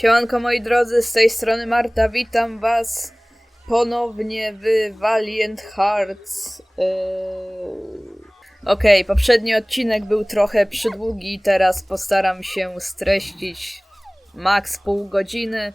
Siemanko moi drodzy, z tej strony Marta, witam was ponownie w Valiant Hearts. Yy... Okej, poprzedni odcinek był trochę przydługi, teraz postaram się streścić max pół godziny.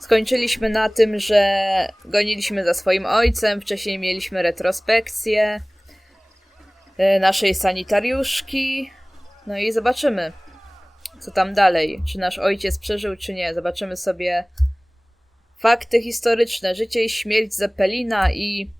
Skończyliśmy na tym, że goniliśmy za swoim ojcem, wcześniej mieliśmy retrospekcję yy, naszej sanitariuszki. No i zobaczymy co tam dalej. Czy nasz ojciec przeżył, czy nie. Zobaczymy sobie fakty historyczne, życie i śmierć Zeppelina i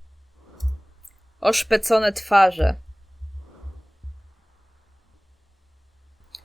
oszpecone twarze.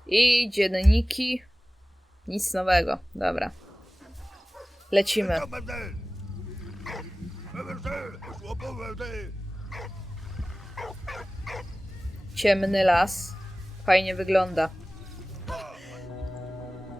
I dzienniki. Nic nowego. Dobra. Lecimy. Ciemny las. Fajnie wygląda.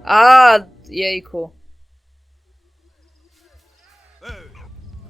A, jejku.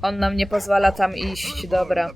On nam nie pozwala tam iść, dobra.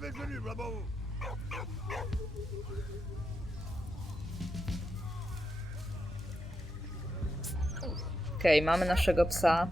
Okej, mamy naszego psa.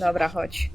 Dobra, chodź.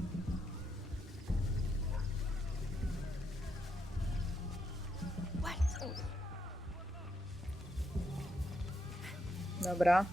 Dobra.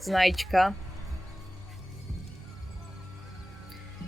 Znajdźka.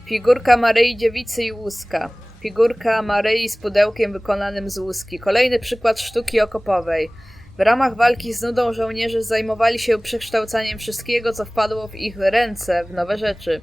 Figurka Maryi Dziewicy i łuska. Figurka Maryi z pudełkiem wykonanym z łuski. Kolejny przykład sztuki okopowej. W ramach walki z nudą żołnierze zajmowali się przekształcaniem wszystkiego, co wpadło w ich ręce, w nowe rzeczy.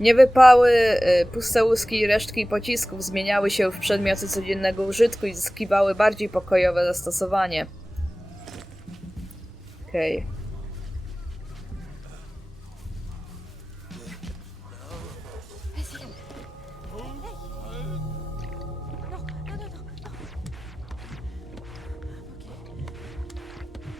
Niewypały, y, puste łuski i resztki pocisków zmieniały się w przedmioty codziennego użytku i zyskiwały bardziej pokojowe zastosowanie. Sia.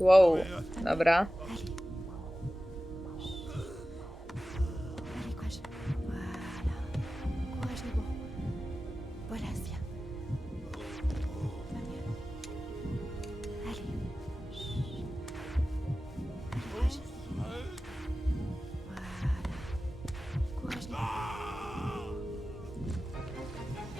Wow, dobra.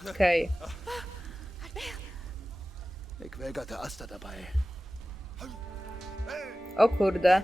Dabei. O kurde.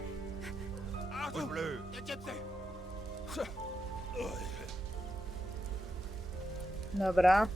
Dobra.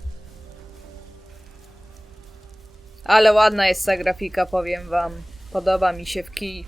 Ale ładna jest ta grafika, powiem wam. Podoba mi się w kij.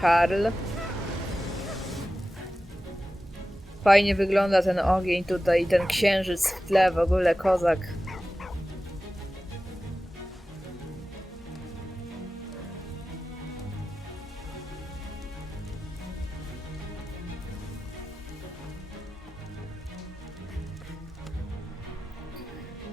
Karl. Fajnie wygląda ten ogień tutaj ten księżyc w tle, w ogóle kozak.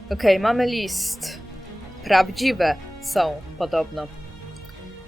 Okej, mamy list. Prawdziwe są, podobno.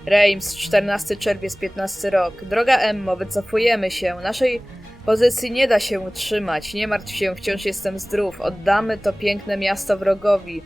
Reims, 14 czerwiec, 15 rok. Droga Emmo, wycofujemy się. Naszej pozycji nie da się utrzymać. Nie martw się, wciąż jestem zdrów. Oddamy to piękne miasto wrogowi.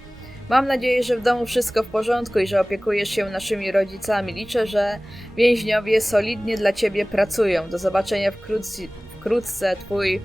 Mam nadzieję, że w domu wszystko w porządku i że opiekujesz się naszymi rodzicami. Liczę, że więźniowie solidnie dla ciebie pracują. Do zobaczenia wkrótce, wkrótce twój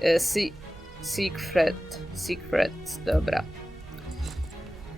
e, si Siegfried. Siegfried, dobra.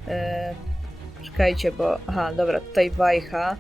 E, czekajcie, bo. Aha, dobra, tutaj wajcha.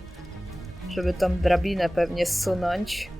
Żeby tą drabinę pewnie zsunąć.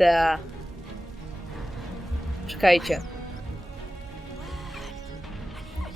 Ta. Czekajcie.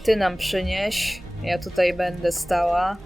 Ty nam przynieś. Ja tutaj będę stała.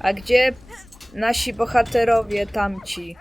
A gdzie nasi bohaterowie tamci?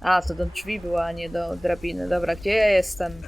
A, to do drzwi była, a nie do drabiny. Dobra, gdzie ja jestem?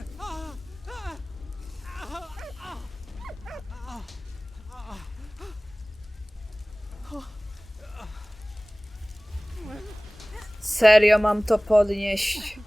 Serio mam to podnieść?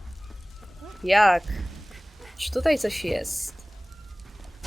Jak? Czy tutaj coś jest?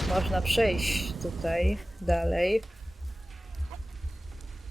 Można przejść tutaj dalej.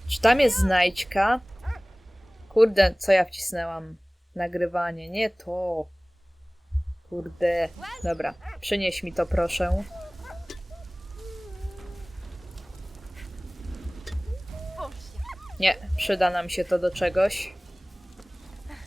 Czy tam jest znajdźka? Kurde, co ja wcisnęłam? Nagrywanie, nie to. Kurde. Dobra, przynieś mi to proszę. Nie, przyda nam się to do czegoś.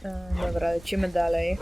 E, Dobra, lecimy dalej.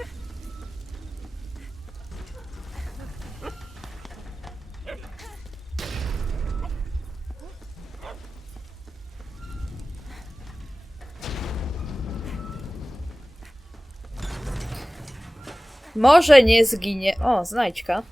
Może nie zginie. O, znajdźka.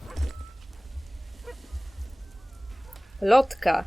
Lotka.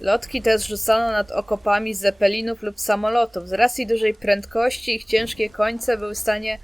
Lotki te zrzucano nad okopami zepelinów lub samolotów. Z racji dużej prędkości ich ciężkie końce były w stanie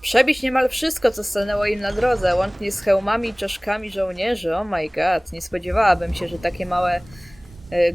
przebić niemal wszystko, co stanęło im na drodze, łącznie z hełmami i czaszkami żołnierzy. Oh my god, nie spodziewałabym się, że takie małe y,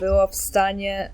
było w stanie...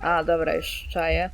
A, dobra, już czaję.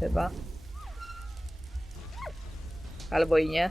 Chyba. Albo i nie.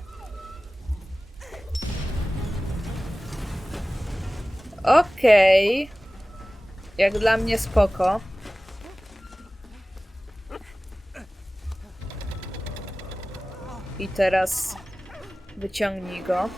Okej. Jak dla mnie spoko. I teraz wyciągnij go.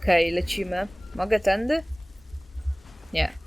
Okej, lecimy. Mogę tędy? Nie.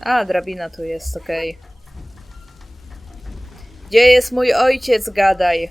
A, drabina tu jest, okej. Gdzie jest mój ojciec, gadaj?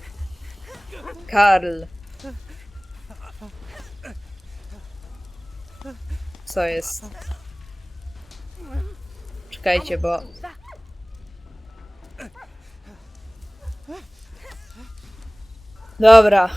Karl. Co jest? Czekajcie, bo... Dobra.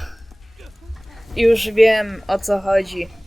Już wiem o co chodzi.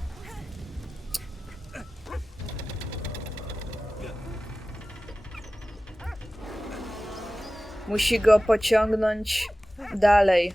Musi go pociągnąć dalej.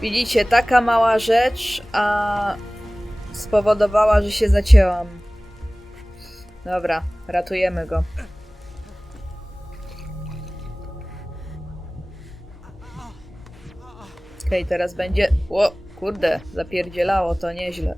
Widzicie, taka mała rzecz, a spowodowała, że się zacięłam. Dobra, ratujemy go. Okej, teraz będzie... O, kurde, zapierdzielało to nieźle.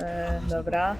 E, dobra.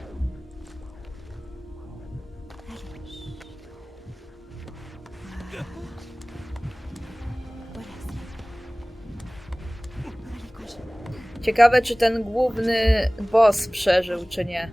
Ciekawe, czy ten główny boss przeżył, czy nie.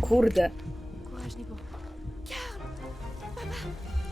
Kurde,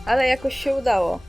ale jakoś się udało.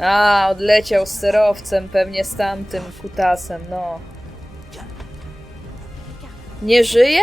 A, odleciał sterowcem, pewnie z tamtym kutasem, no. Nie żyje?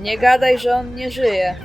Nie gadaj, że on nie żyje.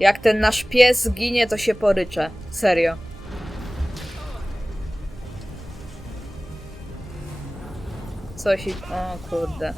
Jak ten nasz pies ginie, to się poryczę. Serio. Co się... O kurde.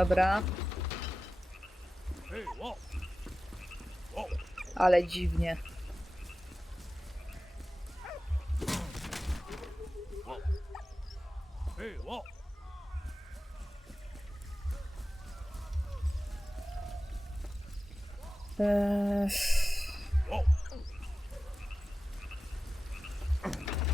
Dobra, ale dziwnie. Eee.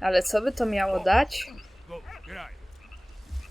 Ale co by to miało dać?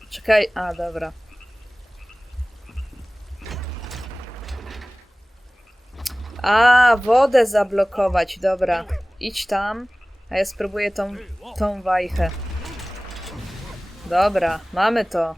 Czekaj, a dobra. A, wodę zablokować, dobra. Idź tam, a ja spróbuję tą, tą wajchę. Dobra, mamy to.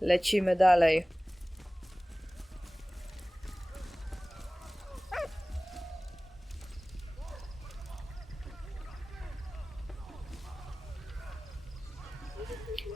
Lecimy dalej.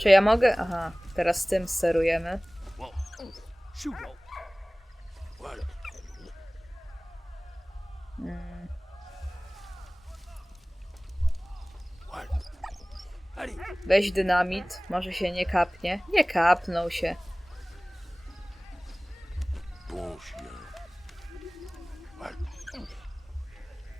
Czy ja mogę? Aha, teraz tym sterujemy. Howdy. Weź dynamit, może się nie kapnie. Nie kapnął się.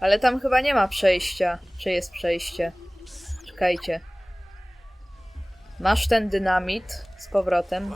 Ale tam chyba nie ma przejścia. Czy jest przejście? Czekajcie. Masz ten dynamit z powrotem.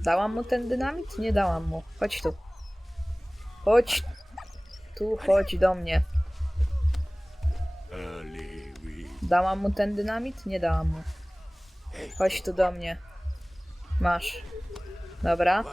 Dałam mu ten dynamit? Nie dałam mu. Chodź tu. Chodź. Tu, chodź do mnie. Dałam mu ten dynamit? Nie dałam mu. Chodź tu do mnie. Masz. Dobra.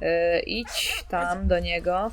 Yy, idź tam do niego.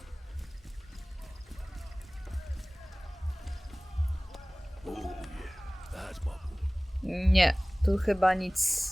Nie, tu chyba nic.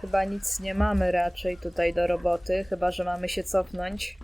Chyba nic nie mamy raczej tutaj do roboty, chyba że mamy się cofnąć.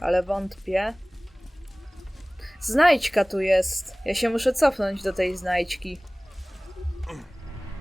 Ale wątpię. Znajdźka tu jest. Ja się muszę cofnąć do tej znajdźki.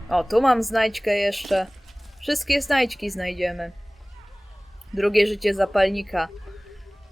O, tu mam znajdźkę jeszcze. Wszystkie znajdźki znajdziemy. Drugie życie zapalnika.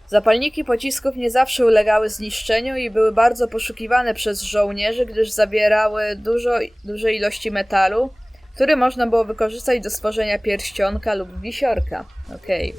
Zapalniki pocisków nie zawsze ulegały zniszczeniu i były bardzo poszukiwane przez żołnierzy, gdyż zawierały dużo, duże ilości metalu, który można było wykorzystać do stworzenia pierścionka lub wisiorka. Okej.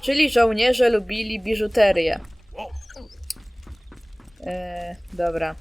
Czyli żołnierze lubili biżuterię. Eee, dobra.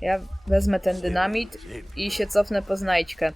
Ja wezmę ten dynamit i się cofnę po znajdźkę.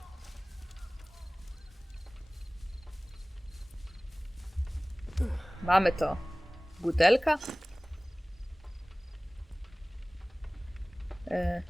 Mamy to. Butelka? E.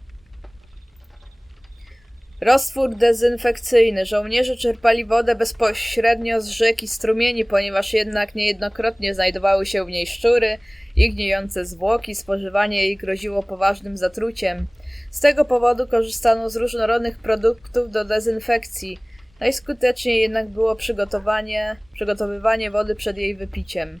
Roztwór dezynfekcyjny. Żołnierze czerpali wodę bezpośrednio z rzek i strumieni, ponieważ jednak niejednokrotnie znajdowały się w niej szczury i gnijące zwłoki. Spożywanie jej groziło poważnym zatruciem. Z tego powodu korzystano z różnorodnych produktów do dezynfekcji. Najskuteczniej jednak było przygotowanie, przygotowywanie wody przed jej wypiciem.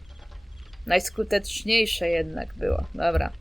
Najskuteczniejsze jednak było. Dobra.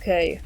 Okej.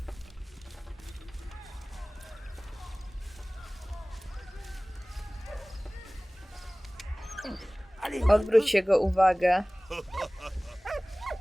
Odwróć jego uwagę.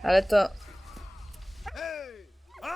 Ale to...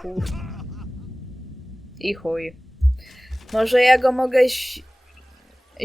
Kur... I chuj. Może ja go mogę.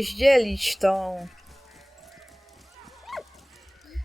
Zdzielić tą...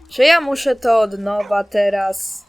Czy ja muszę to od nowa teraz?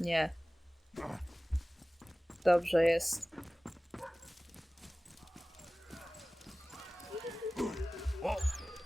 Nie. Dobrze jest.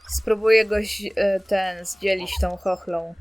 Spróbuję go e, ten zdzielić tą chochlą.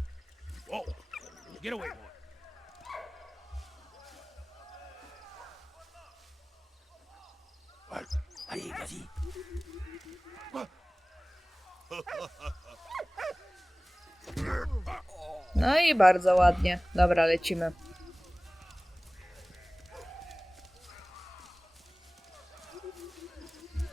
Get away, Allez, vas-y. No i bardzo ładnie. Dobra, lecimy.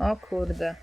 O kurde.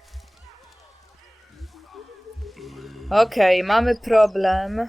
Okej, mamy problem.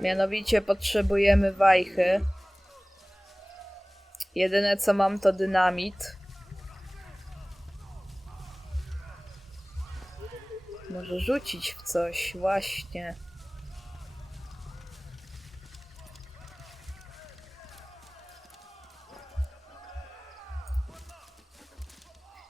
Mianowicie potrzebujemy wajchy. Jedyne co mam to dynamit. Może rzucić w coś, właśnie.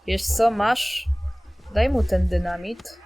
Wiesz co, masz? Daj mu ten dynamit.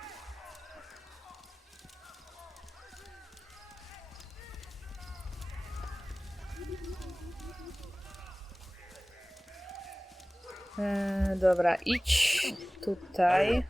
E, dobra, idź tutaj.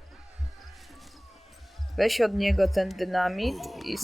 Weź od niego ten dynamit i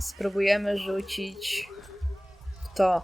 spróbujemy rzucić to.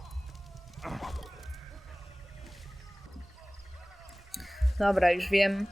Dobra, już wiem.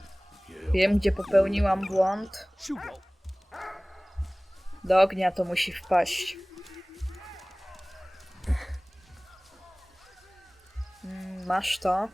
Wiem, gdzie popełniłam błąd. Do ognia to musi wpaść. Mm, Masz to.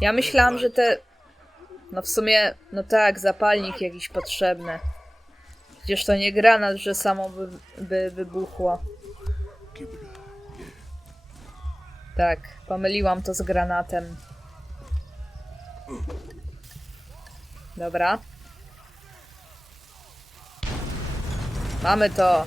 Ja myślałam, że te. No w sumie, no tak, zapalnik jakiś potrzebny. Przecież to nie granat, że samo by, by wybuchło. Tak, pomyliłam to z granatem. Dobra. Mamy to.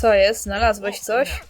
Co jest? Znalazłeś coś?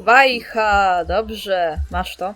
Wajcha! Dobrze. Masz to.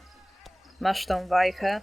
Masz tą wajchę.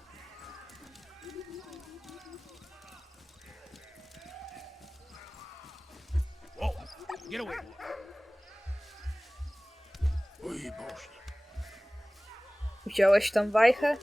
Wziąłeś tą wajchę?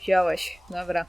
Wziąłeś. Dobra.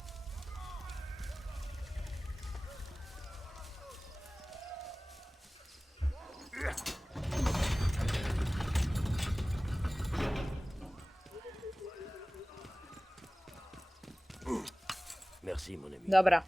Dobra.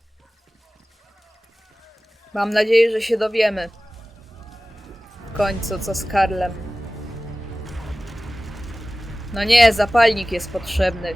Mam nadzieję, że się dowiemy. W końcu, co z Karlem. No nie, zapalnik jest potrzebny.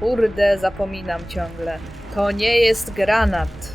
Kurde, zapominam ciągle. To nie jest granat.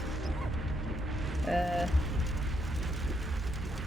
E...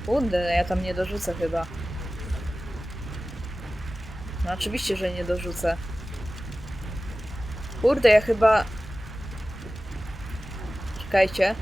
Kurde, ja tam nie dorzucę chyba. No oczywiście, że nie dorzucę. Kurde, ja chyba... Czekajcie.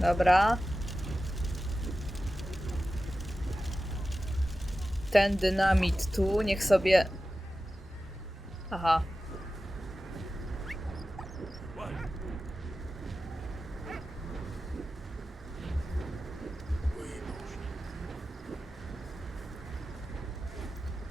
Dobra. Ten dynamit tu, niech sobie... Aha.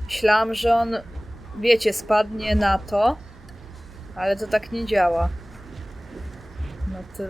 Myślałam, że on, wiecie, spadnie na to, ale to tak nie działa. No to...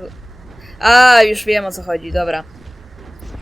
A, już wiem o co chodzi, dobra.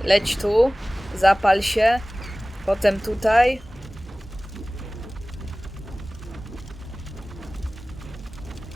Leć tu, zapal się, potem tutaj.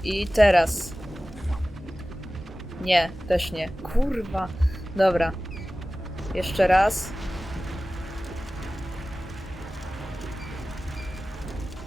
I teraz. Nie, też nie. Kurwa. Dobra. Jeszcze raz.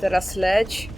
Teraz leć.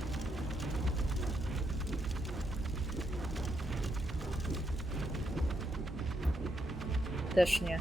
Też nie.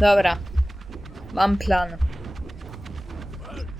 Dobra. Mam plan.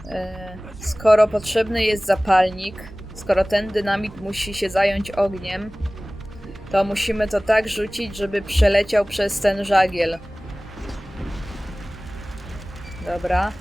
E, skoro potrzebny jest zapalnik, skoro ten dynamit musi się zająć ogniem, to musimy to tak rzucić, żeby przeleciał przez ten żagiel. Dobra.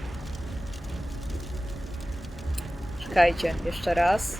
Czekajcie, jeszcze raz.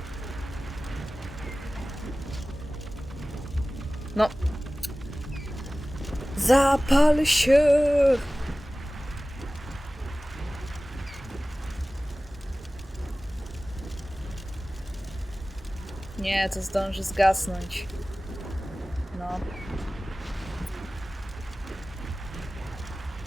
No. Zapal się! Nie, to zdąży zgasnąć. No.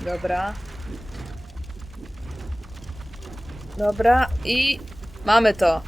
Dobra. Dobra, i mamy to.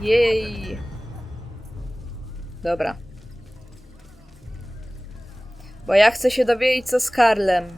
Jej. Dobra. Bo ja chcę się dowiedzieć, co z Karlem.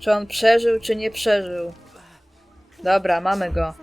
Czy on przeżył, czy nie przeżył. Dobra, mamy go.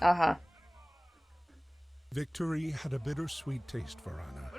Aha. Victory had a bittersweet taste for Anna.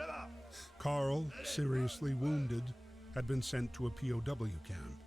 Carl, seriously wounded, had been sent to a POW camp.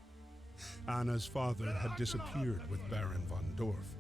Anna's father had disappeared with Baron von Dorf,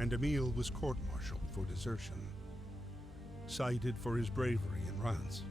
and Emil was court-martialed for desertion. cited for his bravery in Reims.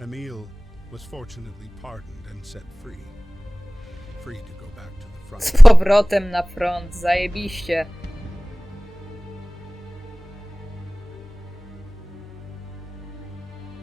Emil was fortunately pardoned and set free. Free to go back to the front. Z powrotem na front, zajebiście.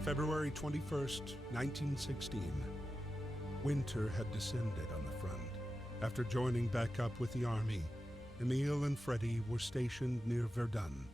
February 21st, 1916. Winter had descended on the front. After joining back up with the army, Emile and Freddy were stationed near Verdun,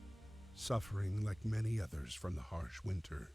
suffering like many others from the harsh winter.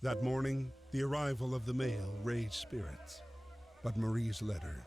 That morning, the arrival of the mail raised spirits, but Marie's letter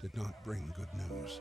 did not bring good news.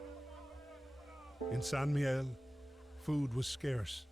In San Miel, food was scarce,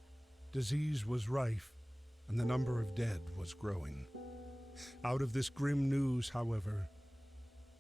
disease was rife, and the number of dead was growing. Out of this grim news, however,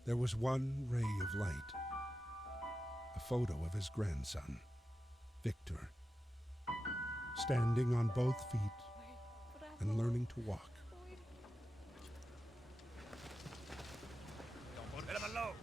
there was one ray of light a photo of his grandson, Victor, standing on both feet and learning to walk. Let him alone.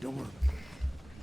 Don't worry.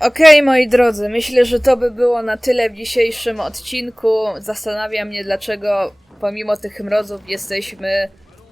Okej, moi drodzy, myślę, że to by było na tyle w dzisiejszym odcinku. Zastanawia mnie, dlaczego pomimo tych mrozów jesteśmy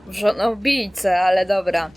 w żonobijce, ale dobra.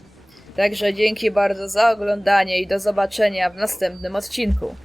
Także dzięki bardzo za oglądanie i do zobaczenia w następnym odcinku.